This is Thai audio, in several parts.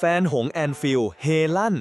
แฟนหงแอนฟิลเฮลั่น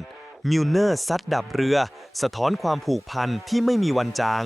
มิลเนอร์ซัดดับเรือ สะท้อนความผูกพันที่ไม่มีวันจาง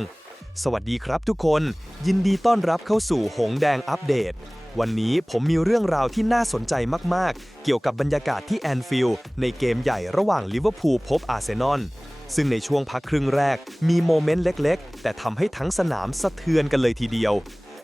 สวัสดีครับทุกคน ยินดีต้อนรับเข้าสู่หงแดงอัปเดต วันนี้ผมมีเรื่องราวที่น่าสนใจมากๆ เกี่ยวกับบรรยากาศที่แอนฟิลในเกมใหญ่ระหว่างลิเวอร์พูลพบอาร์เซนอลซึ่งในช่วงพักครึ่งแรกมีโมเมนต์เล็ก ๆ แต่ทำให้ทั้งสนามสะเทือนกันเลยทีเดียว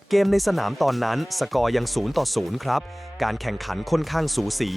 เกมในสนามตอนนั้นสกอร์ยัง0ต่อ0ครับ การแข่งขันค่อนข้างสูสี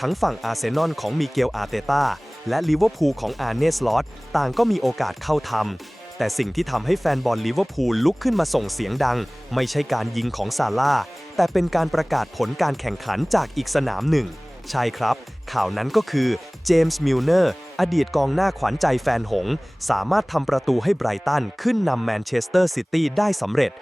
ทั้งฝั่งอาร์เซนอลของมิเกลอาร์เตตาและลิเวอร์พูลของอาร์เนสลอตต่างก็มีโอกาสเข้าทำแต่สิ่งที่ทำให้แฟนบอลลิเวอร์พูลลุกขึ้นมาส่งเสียงดัง ไม่ใช่การยิงของซาร่าแต่เป็นการประกาศผลการแข่งขันจากอีกสนามหนึ่ง ใช่ครับ ข่าวนั้นก็คือเจมส์มิลเนอร์อดีตกองหน้าขวัญใจแฟนหง สามารถทำประตูให้ไบรตันขึ้นนำแมนเชสเตอร์ซิตี้ได้สำเร็จ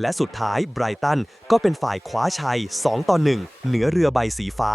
และสุดท้ายไบรตันก็เป็นฝ่ายคว้าชัย 2 ต่อ 1 เหนือเรือใบสีฟ้า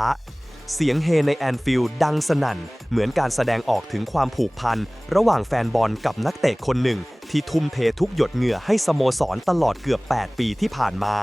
เสียงเฮในแอนฟิลด์ดังสนั่น เหมือนการแสดงออกถึงความผูกพัน ระหว่างแฟนบอลกับนักเตะคนหนึ่ง ที่ทุ่มเททุกหยดเหงื่อให้สโมสรตลอดเกือบ 8 ปีที่ผ่านมา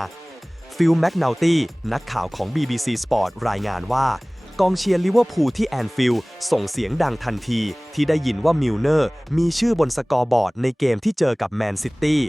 ฟิลแมกนาตี้นักข่าวของ BBC Sport รายงานว่ากองเชียร์ลิเวอร์พูลที่แอนฟิลด์ส่งเสียงดังทันที ที่ได้ยินว่ามิลเนอร์มีชื่อบนสกอร์บอร์ดในเกมที่เจอกับแมนซิตี้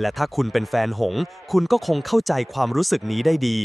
และถ้าคุณเป็นแฟนหง คุณก็คงเข้าใจความรู้สึกนี้ได้ดี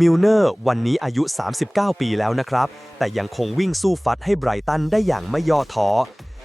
มิลเนอร์วันนี้อายุ 39 ปีแล้วนะครับ แต่ยังคงวิ่งสู้ฟัดให้ไบรตันได้อย่างไม่ย่อท้อ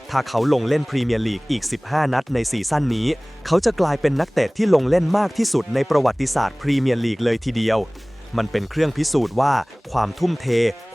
ถ้าเขาลงเล่นพรีเมียร์ลีกอีก 15 นัดในซีซั่นนี้ เขาจะกลายเป็นนักเตะที่ลงเล่นมากที่สุดในประวัติศาสตร์พรีเมียร์ลีกเลยทีเดียว มันเป็นเครื่องพิสูจน์ว่า ความทุ่มเท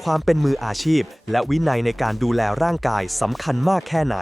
ความเป็นมืออาชีพ และวินัยในการดูแลร่างกายสำคัญมากแค่ไหน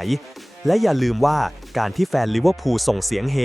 และอย่าลืมว่าการที่แฟนลิเวอร์พูลส่งเสียงเฮ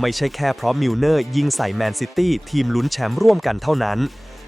ไม่ใช่แค่เพราะมิลเนอร์ยิงใส่แมนซิตี้ทีมลุ้นแชมป์ร่วมกันเท่านั้น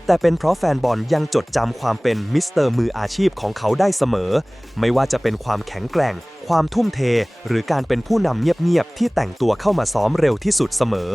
แต่เป็นเพราะแฟนบอลยังจดจำความเป็นมิสเตอร์มืออาชีพของเขาได้เสมอ ไม่ว่าจะเป็นความแข็งแกร่ง ความทุ่มเท หรือการเป็นผู้นำเงียบๆที่แต่งตัวเข้ามาซ้อมเร็วที่สุดเสมอ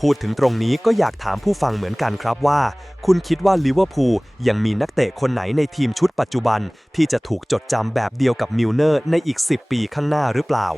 พูดถึงตรงนี้ก็อยากถามผู้ฟังเหมือนกันครับว่า คุณคิดว่าลิเวอร์พูลยังมีนักเตะคนไหนในทีมชุดปัจจุบัน ที่จะถูกจดจำแบบเดียวกับมิลเนอร์ในอีก 10 ปีข้างหน้าหรือเปล่า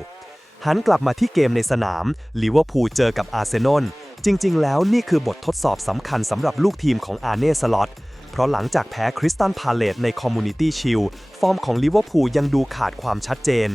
หันกลับมาที่เกมในสนามลิเวอร์พูลเจอกับอาร์เซนอลจริง ๆ แล้วนี่คือบททดสอบสำคัญสำหรับลูกทีมของอาร์เน่สล็อตเพราะหลังจากแพ้คริสตันพาเลตในคอมมูนิตี้ชิลฟอร์มของลิเวอร์พูลยังดูขาดความชัดเจน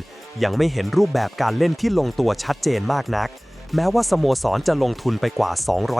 ยังไม่เห็นรูปแบบการเล่นที่ลงตัวชัดเจนมากนัก แม้ว่าสโมสรจะลงทุนไปกว่า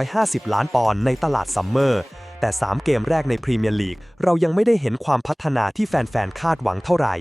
250 ล้านปอนด์ในตลาดซัมเมอร์ แต่ 3 เกมแรกในพรีเมียร์ลีก เรายังไม่ได้เห็นความพัฒนาที่แฟนๆ คาดหวังเท่าไหร่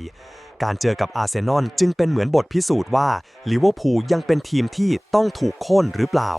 การเจอกับอาร์เซนอลจึงเป็นเหมือนบทพิสูจน์ว่าลิเวอร์พูลยังเป็นทีมที่ต้องถูกโค่นหรือเปล่า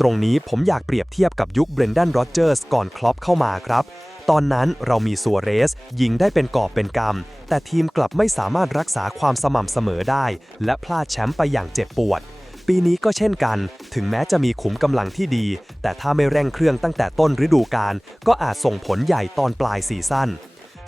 ตรงนี้ผมอยากเปรียบเทียบกับยุคเบรนดันโรเจอร์สก่อนคลอปเข้ามาครับตอนนั้นเรามีซัวเรส ยิงได้เป็นกอบเป็นกำแต่ทีมกลับไม่สามารถรักษาความสม่ำเสมอได้ และพลาดแชมป์ไปอย่างเจ็บปวด ปีนี้ก็เช่นกัน ถึงแม้จะมีขุมกำลังที่ดี แต่ถ้าไม่เร่งเครื่องตั้งแต่ต้นฤดูกาลก็อาจส่งผลใหญ่ตอนปลายซีซั่น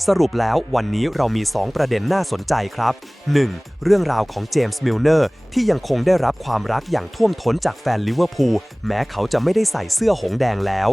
สรุปแล้ววันนี้เรามี 2 ประเด็นน่าสนใจครับ 1. เรื่องราวของเจมส์มิลเนอร์ที่ยังคงได้รับความรักอย่างท่วมท้นจากแฟนลิเวอร์พูลแม้เขาจะไม่ได้ใส่เสื้อหงแดงแล้ว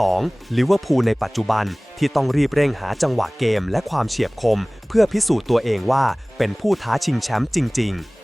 2. ลิเวอร์พูลในปัจจุบันที่ต้องรีบเร่งหาจังหวะเกมและความเฉียบคม เพื่อพิสูจน์ตัวเองว่าเป็นผู้ท้าชิงแชมป์จริง ๆ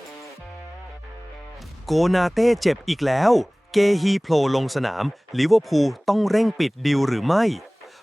กนาเต้เจ็บอีกแล้ว เกฮีโผล่ลงสนาม ลิเวอร์พูลต้องเร่งปิดดิวหรือไม่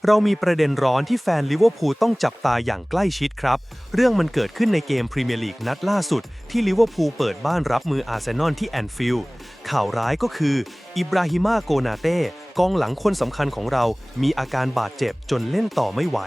เรามีประเด็นร้อนที่แฟนลิเวอร์พูลต้องจับตาอย่างใกล้ชิดครับ เรื่องมันเกิดขึ้นในเกมพรีเมียร์ลีกนัดล่าสุด ที่ลิเวอร์พูลเปิดบ้านรับมืออาร์เซนอลที่แอนฟิลด์ข่าวร้ายก็คือ อิบราฮิมาโกนาเต้ กองหลังคนสำคัญของเรามีอาการบาดเจ็บจนเล่นต่อไม่ไหว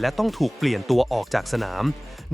และต้องถูกเปลี่ยนตัวออกจากสนาม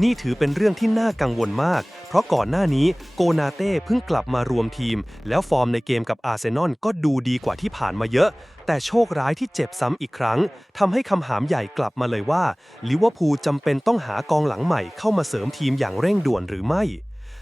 นี่ถือเป็นเรื่องที่น่ากังวลมาก เพราะก่อนหน้านี้โกนาเต้เพิ่งกลับมารวมทีม แล้วฟอร์มในเกมกับอาร์เซนอลก็ดูดีกว่าที่ผ่านมาเยอะ แต่โชคร้ายที่เจ็บซ้ำอีกครั้งทำให้คำถามใหญ่กลับมาเลยว่าลิเวอร์พูลจำเป็นต้องหากองหลังใหม่เข้ามาเสริมทีมอย่างเร่งด่วนหรือไม่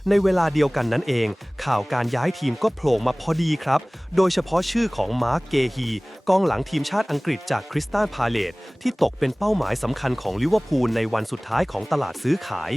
ในเวลาเดียวกันนั้นเอง ข่าวการย้ายทีมก็โผล่มาพอดีครับ โดยเฉพาะชื่อของมาร์กเกฮีกองหลังทีมชาติอังกฤษจากคริสตัลพาเลตที่ตกเป็นเป้าหมายสำคัญของลิเวอร์พูลในวันสุดท้ายของตลาดซื้อขาย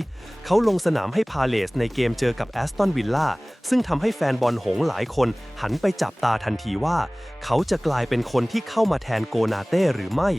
เขาลงสนามให้พาเลสในเกมเจอกับแอสตันวิลล่าซึ่งทำให้แฟนบอลหงหลายคนหันไปจับตาทันทีว่า เขาจะกลายเป็นคนที่เข้ามาแทนโกนาเต้หรือไม่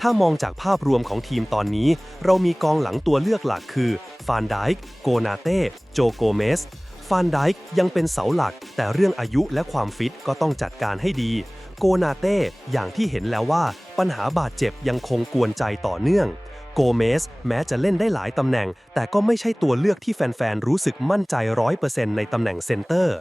ถ้ามองจากภาพรวมของทีมตอนนี้ เรามีกองหลังตัวเลือกหลักคือ ฟานไดค์โกนาเต้ โจโกเมส ฟานไดค์ยังเป็นเสาหลัก แต่เรื่องอายุและความฟิตก็ต้องจัดการให้ดี โกนาเต้ อย่างที่เห็นแล้วว่า ปัญหาบาดเจ็บยังคงกวนใจต่อเนื่อง โกเมส แม้จะเล่นได้หลายตำแหน่ง แต่ก็ไม่ใช่ตัวเลือกที่แฟนๆ รู้สึกมั่นใจ100%ในตำแหน่งเซนเตอร์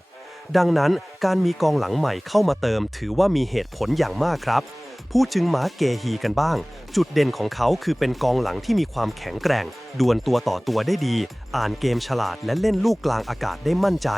ดังนั้นการมีกองหลังใหม่เข้ามาเติมถือว่ามีเหตุผลอย่างมากครับ พูดถึงหมาเกฮีกันบ้าง จุดเด่นของเขาคือเป็นกองหลังที่มีความแข็งแกร่ง ดวลตัวต่อตัวได้ดี อ่านเกมฉลาดและเล่นลูกกลางอากาศได้มั่นใจ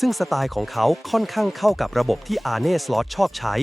ซึ่งสไตล์ของเขาค่อนข้างเข้ากับระบบที่อาเน่สลอตชอบใช้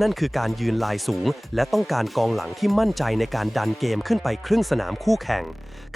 นั่นคือการยืนลายสูง และต้องการกองหลังที่มั่นใจในการดันเกมขึ้นไปครึ่งสนามคู่แข่ง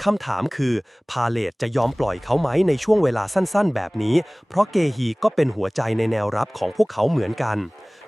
คำถามคือ พาเลตจะยอมปล่อยเขาไหมในช่วงเวลาสั้นๆ แบบนี้ เพราะเกฮีก็เป็นหัวใจในแนวรับของพวกเขาเหมือนกัน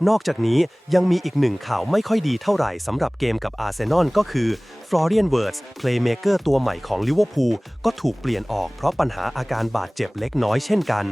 นอกจากนี้ยังมีอีกหนึ่งข่าวไม่ค่อยดีเท่าไหร่สำหรับเกมกับอาร์เซนอลก็คือฟลอเรียนเวิร์ดส์เพลย์เมเกอร์ตัวใหม่ของลิเวอร์พูลก็ถูกเปลี่ยนออกเพราะปัญหาอาการบาดเจ็บเล็กน้อยเช่นกัน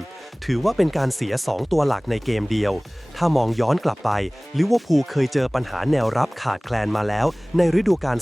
ถือว่าเป็นการเสีย 2 ตัวหลักในเกมเดียว ถ้ามองย้อนกลับไปลิเวอร์พูลเคยเจอปัญหาแนวรับขาดแคลนมาแล้ว ในฤดูกาล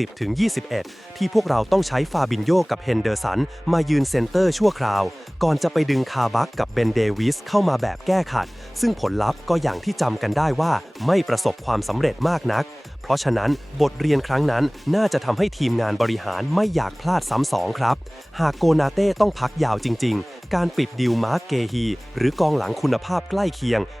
2020-21 ที่พวกเราต้องใช้ฟาบินโยกับเฮนเดอร์สันมายืนเซนเตอร์ชั่วคราว ก่อนจะไปดึงคาบักกับเบนเดวิสเข้ามาแบบแก้ขัด ซึ่งผลลัพธ์ก็อย่างที่จำกันได้ว่าไม่ประสบความสำำเร็จมากนัก เพราะฉะนั้นบทเรียนครั้งนั้นน่าจะทำให้ทีมงานบริหารไม่อยากพลาดซ้ำสองครับ หากโกนาเต้ต้องพักยาวจริง ๆ การปิดดิวมาร์กเกฮี หรือกองหลังคุณภาพใกล้เคียง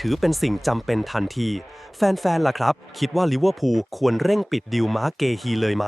ถือเป็นสิ่งจำเป็นทันที แฟนๆล่ะครับ คิดว่าลิเวอร์พูลควรเร่งปิดดิวมาร์กเกฮีเลยไหม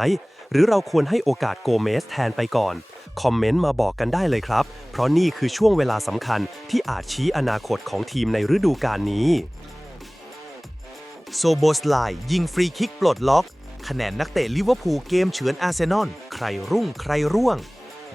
หรือเราควรให้โอกาสโกเมสแทนไปก่อนคอมเมนต์มาบอกกันได้เลยครับ เพราะนี่คือช่วงเวลาสำคัญที่อาจชี้อนาคตของทีมในฤดูกาลนี้ โซโบสไลยิงฟรีคิกปลดล็อก คะแนนนักเตะลิเวอร์พูลเกมเฉือนอาร์เซนอล ใครรุ่งใครร่วง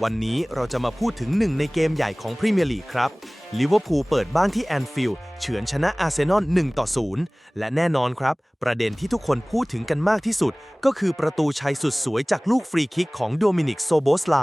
วันนี้เราจะมาพูดถึงหนึ่งในเกมใหญ่ของพรีเมียร์ลีกครับ ลิเวอร์พูลเปิดบ้านที่แอนฟิลด์เฉือนชนะอาร์เซนอล1ต่อ0และแน่นอนครับ ประเด็นที่ทุกคนพูดถึงกันมากที่สุด ก็คือประตูชัยสุดสวยจากลูกฟรีคิกของโดมินิกโซโบสไล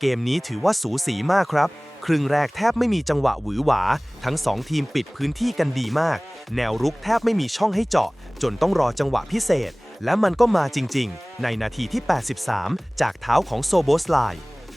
เกมนี้ถือว่าสูสีมากครับ ครึ่งแรกแทบไม่มีจังหวะหวือหวา ทั้ง 2 ทีมปิดพื้นที่กันดีมาก แนวรุกแทบไม่มีช่องให้เจาะ จนต้องรอจังหวะพิเศษ และมันก็มาจริง ๆ ในนาทีที่ 83 จากเท้าของโซโบสไล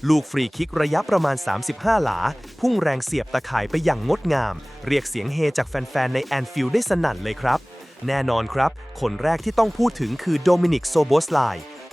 ลูกฟรีคิกระยะประมาณ 35 หลา พุ่งแรงเสียบตะข่ายไปอย่างงดงาม เรียกเสียงเฮจากแฟน ๆ ในแอนฟิลด์ได้สนั่นเลยครับ แน่นอนครับ คนแรกที่ต้องพูดถึงคือโดมินิกโซโบสไล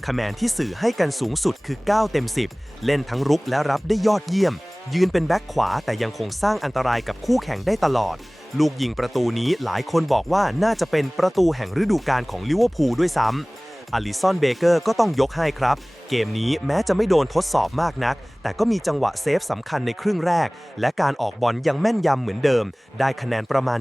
คะแนนที่สื่อให้กันสูงสุดคือ 9 เต็ม 10 เล่นทั้งรุกและรับได้ยอดเยี่ยม ยืนเป็นแบ็คขวาแต่ยังคงสร้างอันตรายกับคู่แข่งได้ตลอด ลูกยิงประตูนี้หลายคนบอกว่าน่าจะเป็นประตูแห่งฤดูกาลของลิเวอร์พูลด้วยซ้ำอลิซอนเบเกอร์ก็ต้องยกให้ครับ เกมนี้แม้จะไม่โดนทดสอบมากนัก แต่ก็มีจังหวะเซฟสำคัญในครึ่งแรก และการออกบอลยังแม่นยำเหมือนเดิม ได้คะแนนประมาณ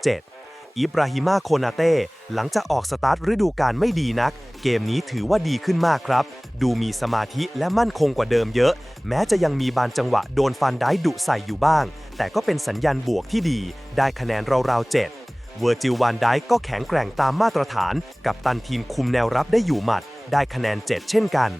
7 อิบราฮิมาโคนาเต้หลังจากออกสตาร์ทฤดูกาลไม่ดีนัก เกมนี้ถือว่าดีขึ้นมากครับ ดูมีสมาธิและมั่นคงกว่าเดิมเยอะ แม้จะยังมีบานจังหวะโดนฟันได้ดุใส่อยู่บ้าง แต่ก็เป็นสัญญาณบวกที่ดี ได้คะแนนราวๆ7เวอร์จิลวานไดก็แข็งแกร่งตามมาตรฐาน กับตันทีมคุมแนวรับได้อยู่หมัด ได้คะแนน 7 เช่นกัน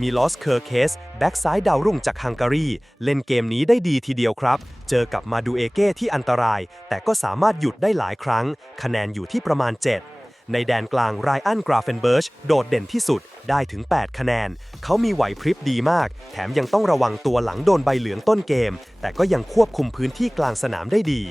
มีลอสเคอร์เคส แบ็กซ้ายดาวรุ่งจากฮังการี เล่นเกมนี้ได้ดีทีเดียวครับ เจอกับมาดูเอเก้ที่อันตราย แต่ก็สามารถหยุดได้หลายครั้ง คะแนนอยู่ที่ประมาณ 7ในแดนกลางไรอันกราเฟนเบิร์ชโดดเด่นที่สุดได้ถึง 8 คะแนน เขามีไหวพริบดีมาก แถมยังต้องระวังตัวหลังโดนใบเหลืองต้นเกม แต่ก็ยังควบคุมพื้นที่กลางสนามได้ดี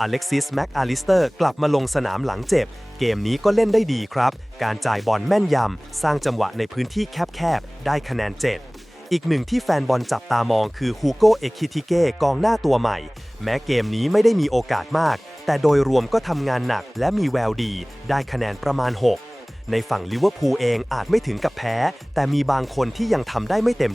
อเล็กซิสแม็กอาลิสเตอร์กลับมาลงสนามหลังเจ็บ เกมนี้ก็เล่นได้ดีครับ การจ่ายบอลแม่นยำ สร้างจังหวะในพื้นที่แคบๆ ได้คะแนน 7 อีกหนึ่งที่แฟนบอลจับตามองคือฮูโกเอคิติเก้กองหน้าตัวใหม่ แม้เกมนี้ไม่ได้มีโอกาสมาก แต่โดยรวมก็ทำงานหนักและมีแววดี ได้คะแนนประมาณ 6ในฝั่งลิเวอร์พูลเองอาจไม่ถึงกับแพ้ แต่มีบางคนที่ยังทำได้ไม่เต็ม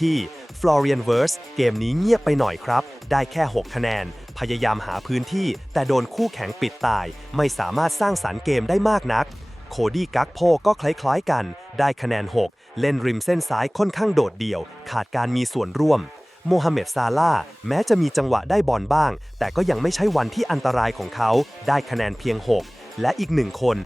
ที่ฟลอเรียนเวิร์สเกมนี้เงียบไปหน่อยครับ ได้แค่ 6 คะแนน พยายามหาพื้นที่ แต่โดนคู่แข่งปิดตาย ไม่สามารถสร้างสรรค์เกมได้มากนัก โคดี้กักโพก็คล้ายๆกัน ได้คะแนน 6 เล่นริมเส้นซ้ายค่อนข้างโดดเดี่ยว ขาดการมีส่วนร่วม โมฮัมเหม็ดซาลาแม้จะมีจังหวะได้บอลบ้าง แต่ก็ยังไม่ใช่วันที่อันตรายของเขา ได้คะแนนเพียง 6และอีกหนึ่งคน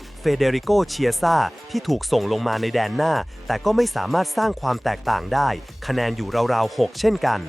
เฟเดริโกเชียซาที่ถูกส่งลงมาในแดนหน้า แต่ก็ไม่สามารถสร้างความแตกต่างได้ คะแนนอยู่ราวๆ 6 เช่นกัน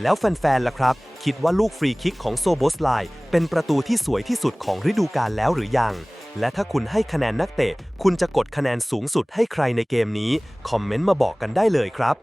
แล้วแฟนๆล่ะครับ คิดว่าลูกฟรีคิกของโซโบสไลเป็นประตูที่สวยที่สุดของฤดูกาลแล้วหรือยัง และถ้าคุณให้คะแนนนักเตะ คุณจะกดคะแนนสูงสุดให้ใครในเกมนี้ คอมเมนต์มาบอกกันได้เลยครับ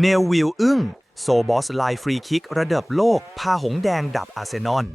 เนลวิลอึ้งโซบอสไลฟรีคิกระดับโลกพาหงแดงดับอาร์เซนอล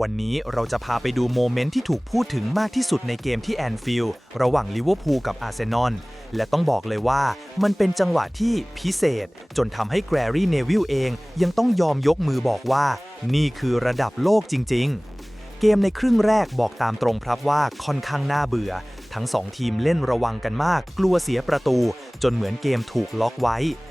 วันนี้เราจะพาไปดูโมเมนต์ที่ถูกพูดถึงมากที่สุดในเกมที่แอนฟิลด์ระหว่างลิเวอร์พูลกับอาร์เซนอลและต้องบอกเลยว่ามันเป็นจังหวะที่พิเศษ จนทำให้แกรรี่เนวิลเองยังต้องยอมยกมือบอกว่า นี่คือระดับโลกจริง ๆเกมในครึ่งแรกบอกตามตรงครับว่าค่อนข้างน่าเบื่อ ทั้งสองทีมเล่นระวังกันมาก กลัวเสียประตู จนเหมือนเกมถูกล็อกไว้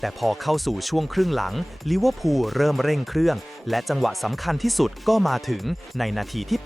แต่พอเข้าสู่ช่วงครึ่งหลังลิเวอร์พูลเริ่มเร่งเครื่อง และจังหวะสำคัญที่สุดก็มาถึงในนาทีที่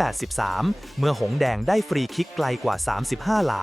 83 เมื่อหงแดงได้ฟรีคิกไกลกว่า 35 หลา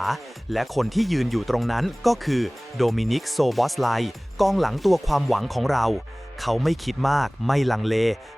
และคนที่ยืนอยู่ตรงนั้นก็คือโดมินิกโซบอสไลกองหลังตัวความหวังของเรา เขาไม่คิดมาก ไม่ลังเล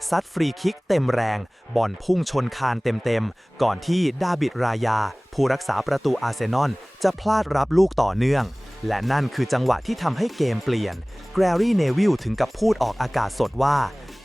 ซัดฟรีคิกเต็มแรง บอลพุ่งชนคานเต็มๆ ก่อนที่ดาบิดรายา ผู้รักษาประตูอาร์เซนอลจะพลาดรับลูกต่อเนื่อง และนั่นคือจังหวะที่ทำให้เกมเปลี่ยน แกรรี่เนวิลถึงกับพูดออกอากาศสดว่า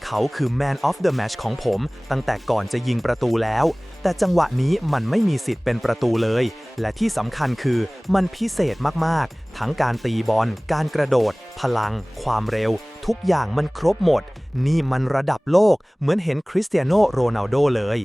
เขาคือ Man of the Match ของผม ตั้งแต่ก่อนจะยิงประตูแล้ว แต่จังหวะนี้มันไม่มีสิทธิ์เป็นประตูเลย และที่สำคัญคือมันพิเศษมากๆ ทั้งการตีบอล การกระโดด พลัง ความเร็ว ทุกอย่างมันครบหมด นี่มันระดับโลกเหมือนเห็นคริสเตียโนโรนัลโดเลย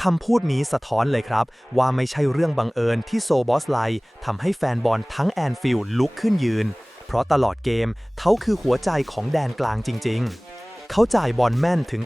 คำพูดนี้สะท้อนเลยครับ ว่าไม่ใช่เรื่องบังเอิญที่โซบอสไลทำให้แฟนบอลทั้งแอนฟิลด์ลุกขึ้นยืน เพราะตลอดเกมเขาคือหัวใจของแดนกลางจริง ๆเขาจ่ายบอลแม่นถึง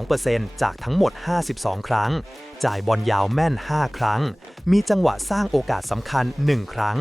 92%จากทั้งหมด 52 ครั้ง จ่ายบอลยาวแม่น 5 ครั้ง มีจังหวะสร้างโอกาสสำคัญ 1 ครั้ง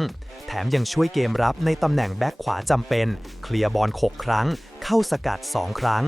แถมยังช่วยเกมรับในตำแหน่งแบ็คขวาจำเป็น เคลียร์บอล 6 ครั้ง เข้าสกัด 2 ครั้ง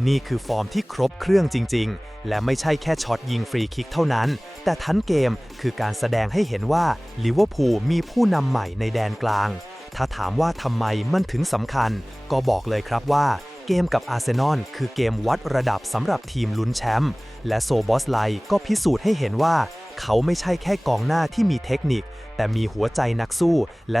นี่คือฟอร์มที่ครบเครื่องจริง ๆ และไม่ใช่แค่ช็อตยิงฟรีคิกเท่านั้น แต่ทั้งเกมคือการแสดงให้เห็นว่าลิเวอร์พูลมีผู้นำใหม่ในแดนกลาง ถ้าถามว่าทำไมมันถึงสำคัญ ก็บอกเลยครับว่าเกมกับอาร์เซนอลคือเกมวัดระดับสำหรับทีมลุ้นแชมป์และโซบอสไลก็พิสูจน์ให้เห็นว่า เขาไม่ใช่แค่กองหน้าที่มีเทคนิค แต่มีหัวใจนักสู้ และ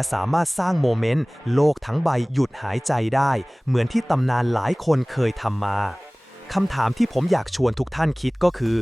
สามารถสร้างโมเมนต์ โลกทั้งใบหยุดหายใจได้ เหมือนที่ตำนานหลายคนเคยทำมาคำถามที่ผมอยากชวนทุกท่านคิดก็คือ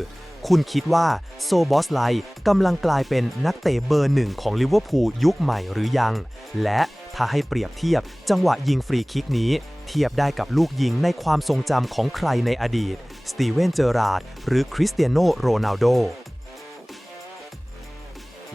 คุณคิดว่าโซบอสไลกำลังกลายเป็นนักเตะเบอร์หนึ่งของลิเวอร์พูลยุคใหม่หรือยัง และถ้าให้เปรียบเทียบจังหวะยิงฟรีคิกนี้ เทียบได้กับลูกยิงในความทรงจำของใครในอดีต สตีเวน เจอราร์ด หรือคริสเตียโนโรนัลโด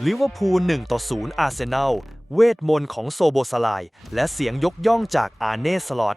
ลิเวอร์พูล1ต่อ0อาร์เซนอลเวทมนต์ของโซโบสลาย และเสียงยกย่องจากอาร์เน่สลอต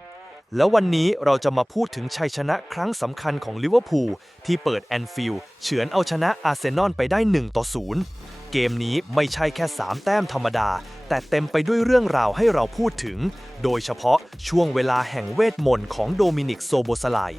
แล้ววันนี้เราจะมาพูดถึงชัยชนะครั้งสำคัญของลิเวอร์พูลที่เปิดแอนฟิลด์เฉือนเอาชนะอาร์เซนอลไปได้1ต่อ0เกมนี้ไม่ใช่แค่ 3 แต้มธรรมดา แต่เต็มไปด้วยเรื่องราวให้เราพูดถึง โดยเฉพาะช่วงเวลาแห่งเวทมนต์ของโดมินิกโซโบสลาย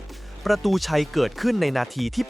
ประตูชัยเกิดขึ้นในนาทีที่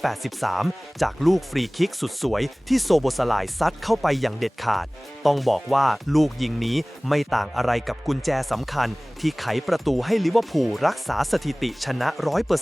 83 จากลูกฟรีคิกสุดสวยที่โซโบสลายซัดเข้าไปอย่างเด็ดขาด ต้องบอกว่าลูกยิงนี้ไม่ต่างอะไรกับกุญแจสำคัญ ที่ไขประตูให้ลิเวอร์พูลรักษาสถิติชนะ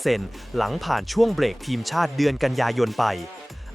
100%หลังผ่านช่วงเบรกทีมชาติเดือนกันยายนไป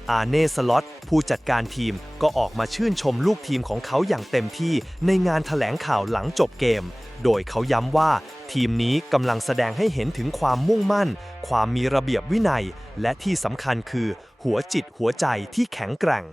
อาเน่สล็อตผู้จัดการทีมก็ออกมาชื่นชมลูกทีมของเขาอย่างเต็มที่ในงานถแถลงข่าวหลังจบเกม โดยเขาย้ำว่า ทีมนี้กำลังแสดงให้เห็นถึงความมุ่งมั่น ความมีระเบียบวินัย และที่สำคัญคือ หัวจิตหัวใจที่แข็งแกร่ง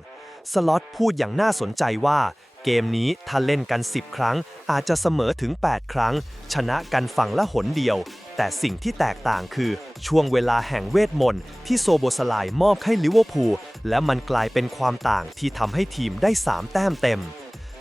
สล็อตพูดอย่างน่าสนใจว่า เกมนี้ถ้าเล่นกัน 10 ครั้ง อาจจะเสมอถึง 8 ครั้ง ชนะกันฝั่งละหนเดียว แต่สิ่งที่แตกต่างคือ ช่วงเวลาแห่งเวทมนต์ที่โซโบสลายมอบให้ลิเวอร์พูลและมันกลายเป็นความต่างที่ทำให้ทีมได้ 3 แต้มเต็ม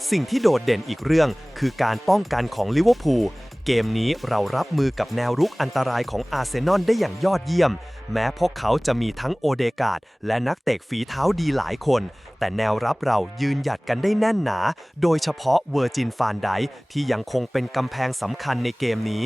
สิ่งที่โดดเด่นอีกเรื่องคือการป้องกันของลิเวอร์พูลเกมนี้เรารับมือกับแนวรุกอันตรายของอาร์เซนอลได้อย่างยอดเยี่ยม แม้พวกเขาจะมีทั้งโอเดกาดและนักเตะฝีเท้าดีหลายคน แต่แนวรับเรายืนหยัดกันได้แน่นหนา โดยเฉพาะเวอร์จินฟานไดที่ยังคงเป็นกำแพงสำคัญในเกมนี้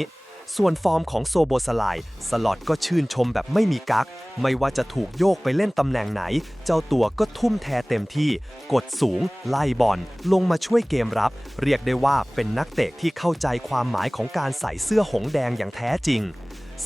ส่วนฟอร์มของโซโบสไลสลอตก็ชื่นชมแบบไม่มีกัก ไม่ว่าจะถูกโยกไปเล่นตำแหน่งไหน เจ้าตัวก็ทุ่มแทเต็มที่ กดสูง ไล่บอล ลงมาช่วยเกมรับ เรียกได้ว่าเป็นนักเตะที่เข้าใจความหมายของการใส่เสื้อหงแดงอย่างแท้จริง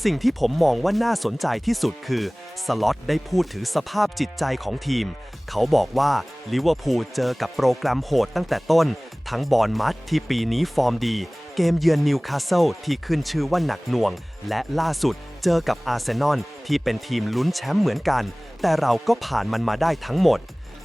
สิ่งที่ผมมองว่าน่าสนใจที่สุดคือ สล็อตได้พูดถึงสภาพจิตใจของทีม เขาบอกว่าลิเวอร์พูลเจอกับโปรแกรมโหดตั้งแต่ต้น ทั้งบอลมัดที่ปีนี้ฟอร์มดี เกมเยือนนิวคาสเซิลที่ขึ้นชื่อว่าหนักหน่วง และล่าสุดเจอกับอาร์เซนอลที่เป็นทีมลุ้นแชมป์เหมือนกัน แต่เราก็ผ่านมันมาได้ทั้งหมด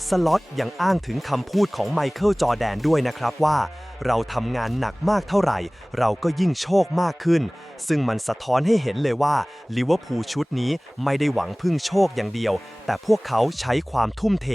สล็อตยังอ้างถึงคำพูดของไมเคิลจอแดนด้วยนะครับว่า เราทำงานหนักมากเท่าไหร่ เราก็ยิ่งโชคมากขึ้น ซึ่งมันสะท้อนให้เห็นเลยว่าลิเวอร์พูลชุดนี้ไม่ได้หวังพึ่งโชคอย่างเดียว แต่พวกเขาใช้ความทุ่มเท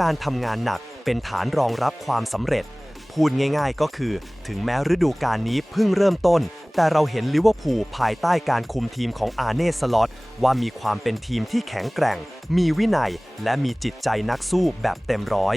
การทำงานหนักเป็นฐานรองรับความสำเร็จ พูดง่ายๆก็คือ ถึงแม้ฤดูกาลนี้เพิ่งเริ่มต้น แต่เราเห็นลิเวอร์พูลภายใต้การคุมทีมของอาร์เน่สล็อตว่ามีความเป็นทีมที่แข็งแกร่ง มีวินัย และมีจิตใจนักสู้แบบเต็มร้อย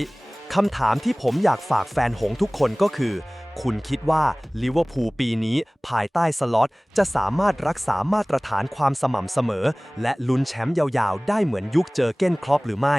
คำถามที่ผมอยากฝากแฟนหงทุกคนก็คือ คุณคิดว่าลิเวอร์พูลปีนี้ภายใต้สล็อตจะสามารถรักษามาตรฐานความสม่ำเสมอ และลุ้นแชมป์ยาวๆ ได้เหมือนยุคเจอเก้นครอปหรือไม่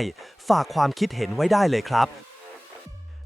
ฝากความคิดเห็นไว้ได้เลยครับ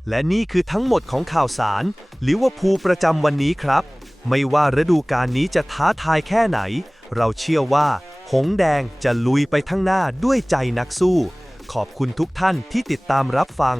และนี่คือทั้งหมดของข่าวสารลิเวอร์พูลประจำวันนี้ครับ ไม่ว่าฤดูกาลนี้จะท้าทายแค่ไหน เราเชื่อว่า หงแดงจะลุยไปข้งหน้าด้วยใจนักสู้ ขอบคุณทุกท่านที่ติดตามรับฟัง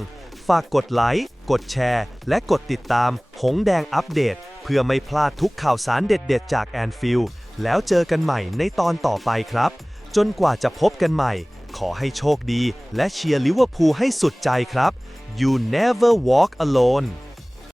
ฝากกดไลค์ กดแชร์ และกดติดตาม หงแดงอัปเดต เพื่อไม่พลาดทุกข่าวสารเด็ดๆ จากแอนฟิลด์แล้วเจอกันใหม่ในตอนต่อไปครับ จนกว่าจะพบกันใหม่ ขอให้โชคดี และเชียร์ลิเวอร์พูลให้สุดใจครับ You never walk alone